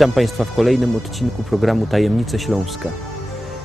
Witam Państwa w kolejnym odcinku programu Tajemnice Śląska.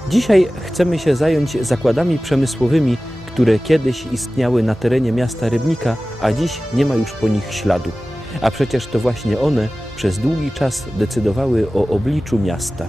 Dzisiaj chcemy się zająć zakładami przemysłowymi, które kiedyś istniały na terenie miasta Rybnika, a dziś nie ma już po nich śladu. A przecież to właśnie one przez długi czas decydowały o obliczu miasta.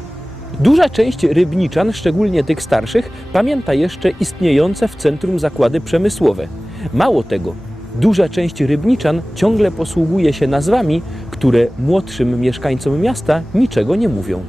Duża część rybniczan, szczególnie tych starszych, pamięta jeszcze istniejące w centrum zakłady przemysłowe. Mało tego, duża część rybniczan ciągle posługuje się nazwami, które młodszym mieszkańcom miasta niczego nie mówią.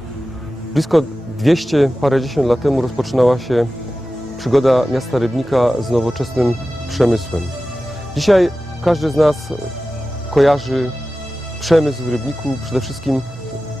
Blisko 200 parędziesiąt lat temu rozpoczynała się przygoda miasta Rybnika z nowoczesnym przemysłem. Dzisiaj każdy z nas kojarzy przemysł w Rybniku przede wszystkim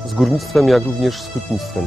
z górnictwem, jak również z hutnictwem.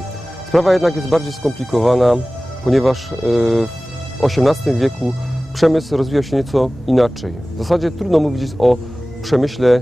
Sprawa jednak jest bardziej skomplikowana, ponieważ e, w XVIII wieku przemysł rozwijał się nieco inaczej. W zasadzie trudno mówić o przemyśle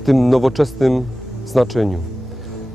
w tym nowoczesnym znaczeniu.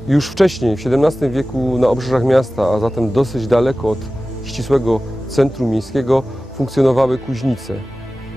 Już wcześniej, w XVII wieku, na obrzeżach miasta, a zatem dosyć daleko od ścisłego centrum miejskiego, funkcjonowały kuźnice,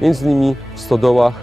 między innymi w stodołach,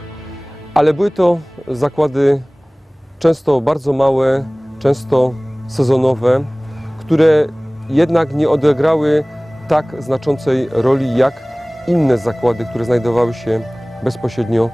ale były to zakłady często bardzo małe, często sezonowe, które jednak nie odegrały tak znaczącej roli jak inne zakłady, które znajdowały się bezpośrednio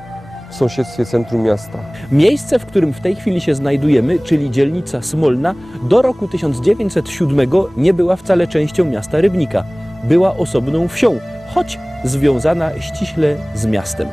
w sąsiedztwie centrum miasta. Miejsce, w którym w tej chwili się znajdujemy, czyli dzielnica Smolna, do roku 1907 nie była wcale częścią miasta Rybnika. Była osobną wsią, choć związana ściśle z miastem.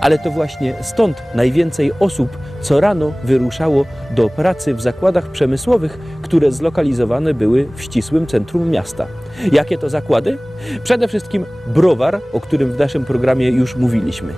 Ale to właśnie stąd najwięcej osób co rano wyruszało do pracy w zakładach przemysłowych, które zlokalizowane były w ścisłym centrum miasta. Jakie to zakłady? Przede wszystkim browar, o którym w naszym programie już mówiliśmy.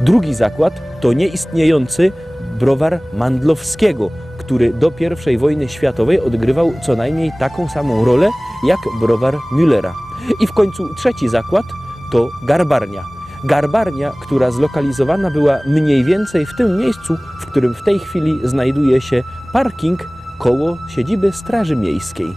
Drugi zakład to nieistniejący browar Mandlowskiego, który do I wojny światowej odgrywał co najmniej taką samą rolę jak browar Müllera. I w końcu trzeci zakład to garbarnia. Garbarnia, która zlokalizowana była mniej więcej w tym miejscu, w którym w tej chwili znajduje się parking koło siedziby Straży Miejskiej.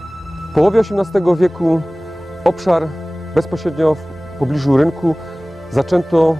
W połowie XVIII wieku obszar bezpośrednio w pobliżu rynku zaczęto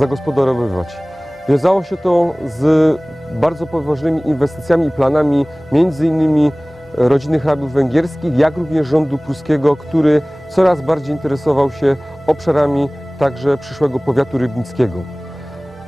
zagospodarowywać. Wiązało się to z bardzo poważnymi inwestycjami i planami, między innymi rodziny hrabiów węgierskich, jak również rządu pruskiego, który coraz bardziej interesował się obszarami także przyszłego powiatu rybnickiego.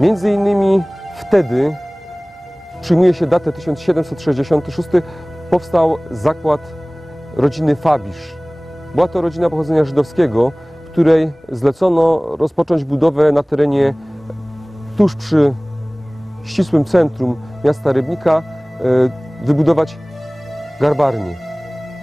Między innymi wtedy, przyjmuje się datę 1766, powstał zakład rodziny Fabisz. Była to rodzina pochodzenia żydowskiego, której zlecono rozpocząć budowę na terenie tuż przy ścisłym centrum miasta Rybnika, e, wybudować garbarnię.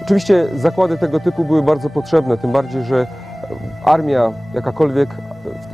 Oczywiście zakłady tego typu były bardzo potrzebne, tym bardziej, że armia, jakakolwiek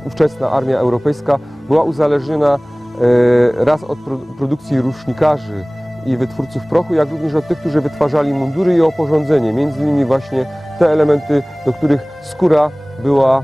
ówczesna armia europejska była uzależniona e, raz od produkcji rusznikarzy i wytwórców prochu, jak również od tych, którzy wytwarzali mundury i oporządzenie, między innymi właśnie te elementy, do których skóra była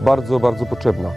bardzo, bardzo potrzebna.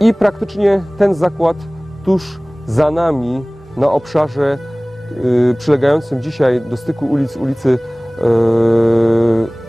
I praktycznie ten zakład tuż za nami na obszarze y, przylegającym dzisiaj do styku ulic ulicy y,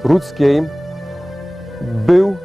Rudzkiej był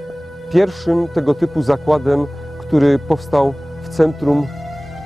pierwszym tego typu zakładem, który powstał w centrum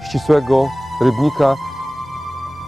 ścisłego Rybnika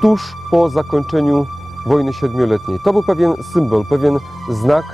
tuż po zakończeniu wojny siedmioletniej. To był pewien symbol, pewien znak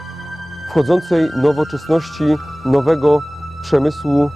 wchodzącej nowoczesności, nowego przemysłu,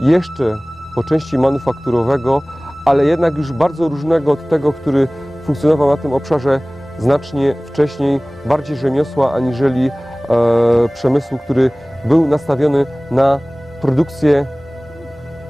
jeszcze po części manufakturowego, ale jednak już bardzo różnego od tego, który funkcjonował na tym obszarze znacznie wcześniej, bardziej rzemiosła aniżeli e, przemysłu, który był nastawiony na produkcję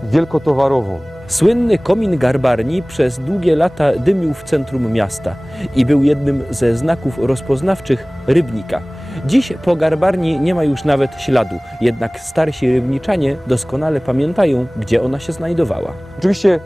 wielkotowarową. Słynny komin garbarni przez długie lata dymił w centrum miasta i był jednym ze znaków rozpoznawczych rybnika. Dziś po garbarni nie ma już nawet śladu, jednak starsi rybniczanie doskonale pamiętają, gdzie ona się znajdowała. Oczywiście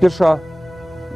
pierwsza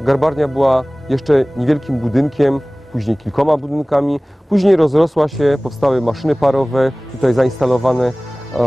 garbarnia była jeszcze niewielkim budynkiem, później kilkoma budynkami. Później rozrosła się, powstały maszyny parowe, tutaj zainstalowane e,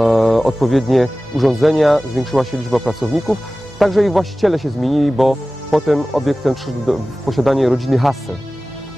odpowiednie urządzenia, zwiększyła się liczba pracowników. Także i właściciele się zmienili, bo potem obiekt ten przyszedł w posiadanie rodziny Hasse,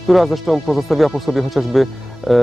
która zresztą pozostawiła po sobie chociażby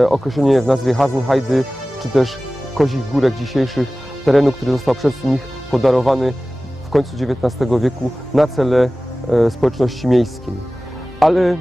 określenie w nazwie Hasenheide, czy też Kozich Górek dzisiejszych, terenu, który został przez nich podarowany w końcu XIX wieku na cele e, społeczności miejskiej. Ale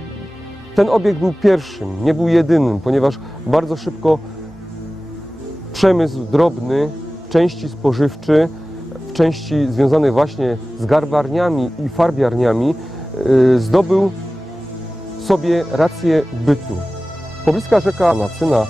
ten obiekt był pierwszym, nie był jedynym, ponieważ bardzo szybko przemysł drobny, części spożywczy, w części związany właśnie z garbarniami i farbiarniami, y, zdobył sobie rację bytu. Pobliska rzeka Nacyna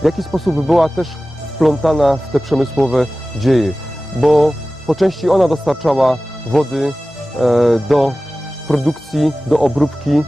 w jakiś sposób była też wplątana w te przemysłowe dzieje, bo po części ona dostarczała wody e, do produkcji, do obróbki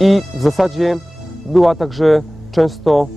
i w zasadzie była także często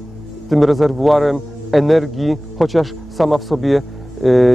tym rezerwuarem energii, chociaż sama w sobie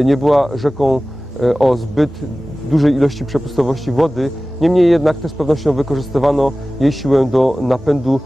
e, nie była rzeką e, o zbyt dużej ilości przepustowości wody. Niemniej jednak też z pewnością wykorzystywano jej siłę do napędu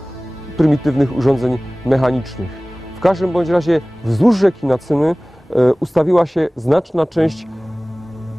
prymitywnych urządzeń mechanicznych. W każdym bądź razie wzdłuż rzeki Nacyny e, ustawiła się znaczna część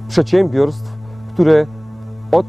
przedsiębiorstw, które od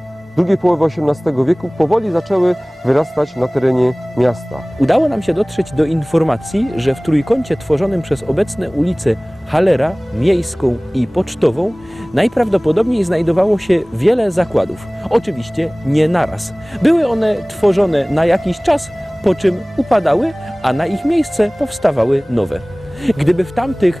drugiej połowy XVIII wieku powoli zaczęły wyrastać na terenie miasta. Udało nam się dotrzeć do informacji, że w trójkącie tworzonym przez obecne ulice Halera, Miejską i Pocztową najprawdopodobniej znajdowało się wiele zakładów. Oczywiście nie naraz. Były one tworzone na jakiś czas, po czym upadały, a na ich miejsce powstawały nowe. Gdyby w tamtych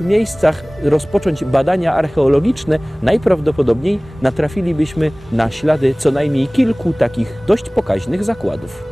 miejscach rozpocząć badania archeologiczne, najprawdopodobniej natrafilibyśmy na ślady co najmniej kilku takich dość pokaźnych zakładów.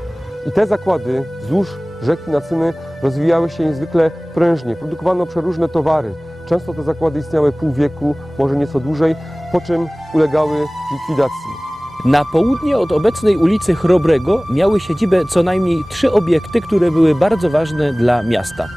I te zakłady wzdłuż rzeki Nacyny rozwijały się niezwykle prężnie. Produkowano przeróżne towary. Często te zakłady istniały pół wieku, może nieco dłużej, po czym ulegały likwidacji. Na południe od obecnej ulicy Chrobrego miały siedzibę co najmniej trzy obiekty, które były bardzo ważne dla miasta.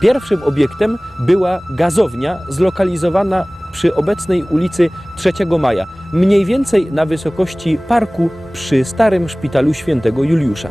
Pierwszym obiektem była gazownia zlokalizowana przy obecnej ulicy 3 Maja, mniej więcej na wysokości parku przy starym szpitalu świętego Juliusza.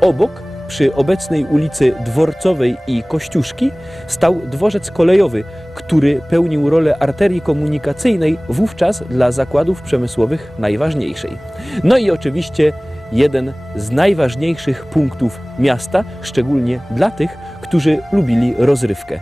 Obok, przy obecnej ulicy Dworcowej i Kościuszki, stał dworzec kolejowy, który pełnił rolę arterii komunikacyjnej, wówczas dla zakładów przemysłowych najważniejszej. No i oczywiście jeden z najważniejszych punktów miasta, szczególnie dla tych, którzy lubili rozrywkę.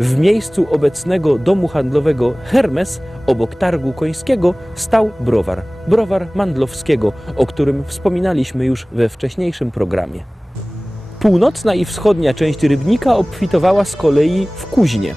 W miejscu obecnego domu handlowego Hermes, obok targu końskiego, stał browar. Browar Mandlowskiego, o którym wspominaliśmy już we wcześniejszym programie. Północna i wschodnia część Rybnika obfitowała z kolei w Kuźnie.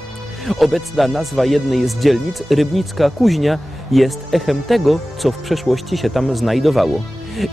Obecna nazwa jednej z dzielnic, Rybnicka Kuźnia, jest echem tego, co w przeszłości się tam znajdowało.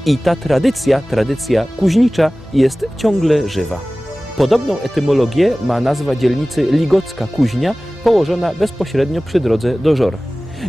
I ta tradycja, tradycja kuźnicza, jest ciągle żywa. Podobną etymologię ma nazwa dzielnicy Ligocka Kuźnia, położona bezpośrednio przy drodze do Żor.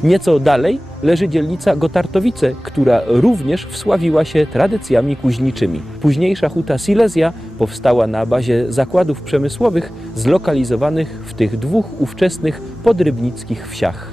Nieco dalej leży dzielnica Gotartowice, która również wsławiła się tradycjami kuźniczymi. Późniejsza huta Silesia powstała na bazie zakładów przemysłowych zlokalizowanych w tych dwóch ówczesnych podrybnickich wsiach.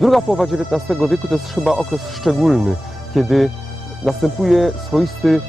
Druga połowa XIX wieku to jest chyba okres szczególny, kiedy następuje swoisty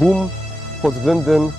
boom pod względem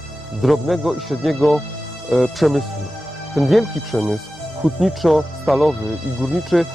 drobnego i średniego e, przemysłu. Ten wielki przemysł hutniczo-stalowy i górniczy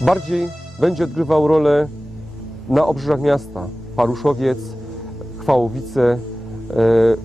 bardziej będzie odgrywał rolę na obrzeżach miasta. Paruszowiec, Chwałowice, e,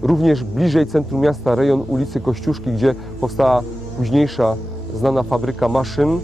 również bliżej centrum miasta rejon ulicy Kościuszki, gdzie powstała późniejsza znana fabryka maszyn, e,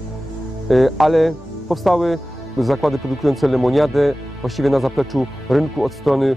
ale powstały zakłady produkujące lemoniadę, właściwie na zapleczu rynku od strony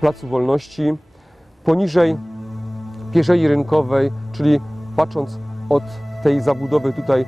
Placu Wolności. Poniżej pierzei rynkowej, czyli patrząc od tej zabudowy tutaj e,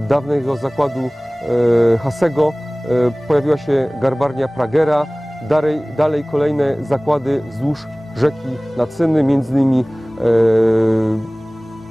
dawnego zakładu e, Hasego, e, pojawiła się garbarnia Pragera, dalej, dalej kolejne zakłady wzdłuż rzeki Nacyny, między innymi e,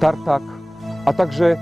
Tartak, a także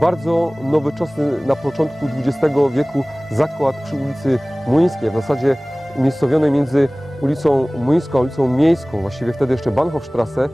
bardzo nowoczesny na początku XX wieku zakład przy ulicy Młyńskiej, w zasadzie umiejscowiony między ulicą Młyńską a ulicą Miejską, właściwie wtedy jeszcze Bahnhofstrasse, e,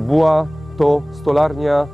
była to stolarnia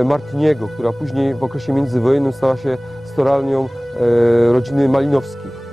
e, Martiniego, która później w okresie międzywojennym stała się stolarnią e, rodziny Malinowskich.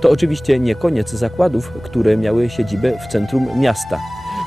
To oczywiście nie koniec zakładów, które miały siedzibę w centrum miasta.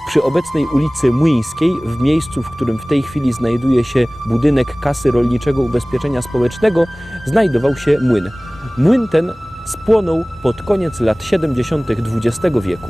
Przy obecnej ulicy Młyńskiej, w miejscu, w którym w tej chwili znajduje się budynek Kasy Rolniczego Ubezpieczenia Społecznego, znajdował się młyn. Młyn ten spłonął pod koniec lat 70. XX wieku.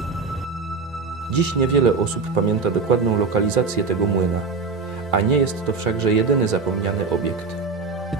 Dziś niewiele osób pamięta dokładną lokalizację tego młyna, a nie jest to wszakże jedyny zapomniany obiekt.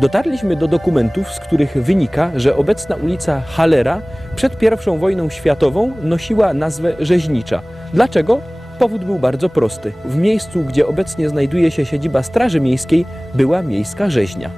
Dotarliśmy do dokumentów, z których wynika, że obecna ulica Halera przed I wojną światową nosiła nazwę Rzeźnicza. Dlaczego? Powód był bardzo prosty. W miejscu, gdzie obecnie znajduje się siedziba Straży Miejskiej, była miejska rzeźnia.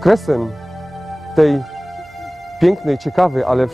Kresem tej pięknej, ciekawej, ale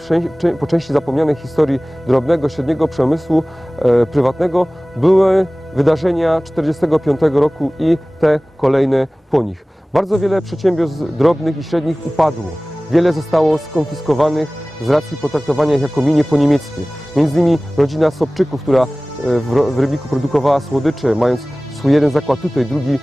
po części zapomnianej historii drobnego, średniego przemysłu e, prywatnego były wydarzenia 1945 roku i te kolejne po nich. Bardzo wiele przedsiębiorstw drobnych i średnich upadło. Wiele zostało skonfiskowanych z racji potraktowania ich jako minie po niemieckie. Między innymi rodzina Sobczyków, która w, Ro- w Rybniku produkowała słodycze, mając swój jeden zakład tutaj, drugi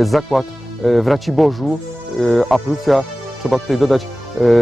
e, zakład e, w Raciborzu, e, a produkcja, trzeba tutaj dodać,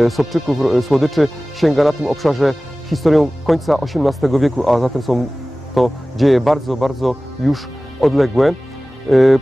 e, Sobczyków, słodyczy sięga na tym obszarze historią końca XVIII wieku, a zatem są to dzieje bardzo, bardzo już odległe. E,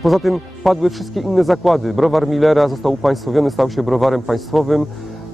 Poza tym padły wszystkie inne zakłady. Browar Millera został upaństwowiony, stał się browarem państwowym.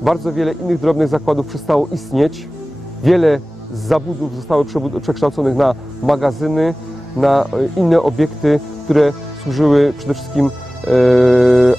Bardzo wiele innych drobnych zakładów przestało istnieć. Wiele z zabudów przebud- przekształconych na magazyny, na e, inne obiekty, które służyły przede wszystkim e,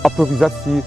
aprowizacji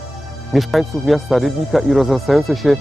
mieszkańców miasta Rybnika i rozrastające się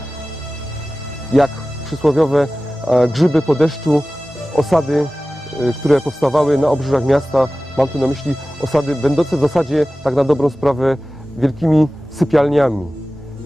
jak przysłowiowe e, grzyby po deszczu osady, e, które powstawały na obrzeżach miasta. Mam tu na myśli osady będące w zasadzie tak na dobrą sprawę wielkimi sypialniami.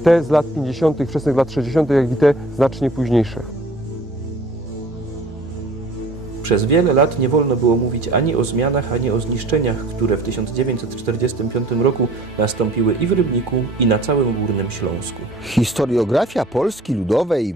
Te z lat 50., wczesnych lat 60., jak i te znacznie późniejsze. Przez wiele lat nie wolno było mówić ani o zmianach, ani o zniszczeniach, które w 1945 roku nastąpiły i w Rybniku, i na całym Górnym Śląsku. Historiografia Polski Ludowej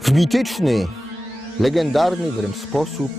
w mityczny, legendarny wręcz sposób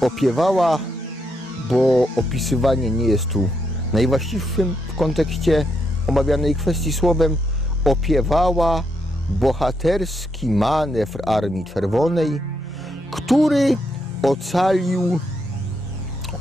opiewała, bo opisywanie nie jest tu najwłaściwszym w kontekście omawianej kwestii słowem, opiewała bohaterski manewr Armii Czerwonej, który ocalił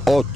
od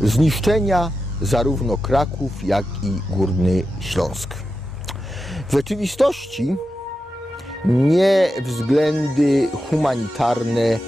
zniszczenia zarówno Kraków, jak i Górny Śląsk. W rzeczywistości nie względy humanitarne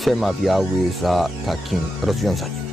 przemawiały za takim rozwiązaniem.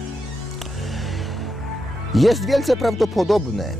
Jest wielce prawdopodobne,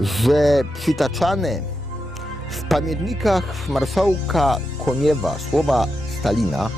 że przytaczane w pamiętnikach marszałka Koniewa słowa Stalina,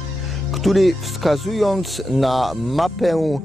który wskazując na mapę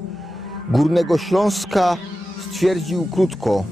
Górnego Śląska stwierdził krótko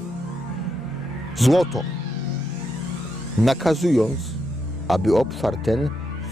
złoto, nakazując, aby obszar ten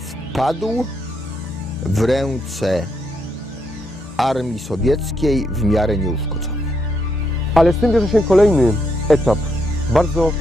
wpadł w ręce armii sowieckiej w miarę nieuszkodzony. Ale z tym bierze się kolejny etap, bardzo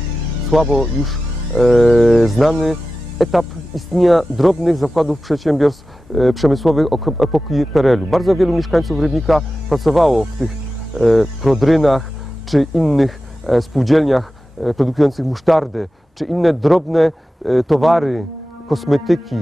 słabo już e, znany, etap istnienia drobnych zakładów przedsiębiorstw e, przemysłowych ok- epoki PRL-u. Bardzo wielu mieszkańców Rybnika pracowało w tych e, prodrynach czy innych e, spółdzielniach produkujących musztardę, czy inne drobne towary, kosmetyki,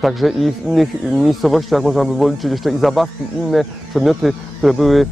także i w innych miejscowościach można by było liczyć jeszcze i zabawki, inne przedmioty, które były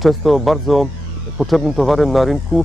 często bardzo potrzebnym towarem na rynku,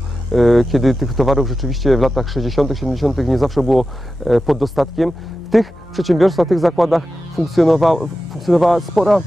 kiedy tych towarów rzeczywiście w latach 60., 70. nie zawsze było e, pod dostatkiem. W tych przedsiębiorstwach, w tych zakładach funkcjonowała, funkcjonowała spora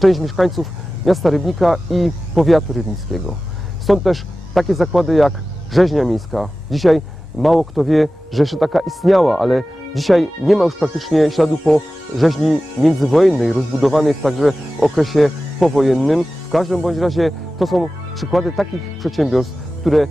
część mieszkańców miasta Rybnika i powiatu rybnickiego. Stąd też takie zakłady jak rzeźnia miejska. Dzisiaj mało kto wie, że jeszcze taka istniała, ale dzisiaj nie ma już praktycznie śladu po rzeźni międzywojennej, rozbudowanej także w okresie powojennym. W każdym bądź razie to są przykłady takich przedsiębiorstw, które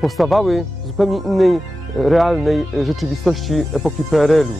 powstawały w zupełnie innej, e, realnej e, rzeczywistości epoki PRL-u,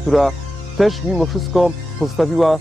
która też mimo wszystko pozostawiła e,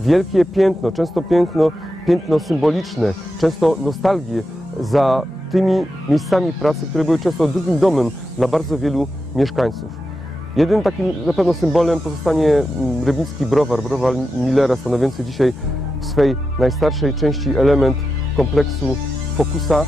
wielkie piętno, często piętno, piętno symboliczne, często nostalgię za tymi miejscami pracy, które były często drugim domem dla bardzo wielu mieszkańców. Jednym takim na pewno symbolem pozostanie mm, rybnicki browar, browar Millera, stanowiący dzisiaj w swej najstarszej części element kompleksu Fokusa.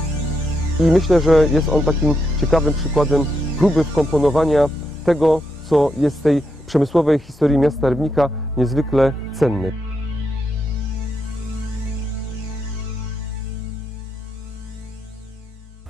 I myślę, że jest on takim ciekawym przykładem próby wkomponowania tego, co jest w tej przemysłowej historii miasta Rybnika niezwykle cenne.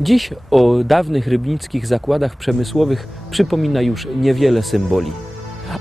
Dziś o dawnych rybnickich zakładach przemysłowych przypomina już niewiele symboli.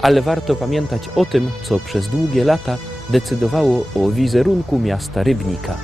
ale warto pamiętać o tym, co przez długie lata decydowało o wizerunku miasta Rybnika.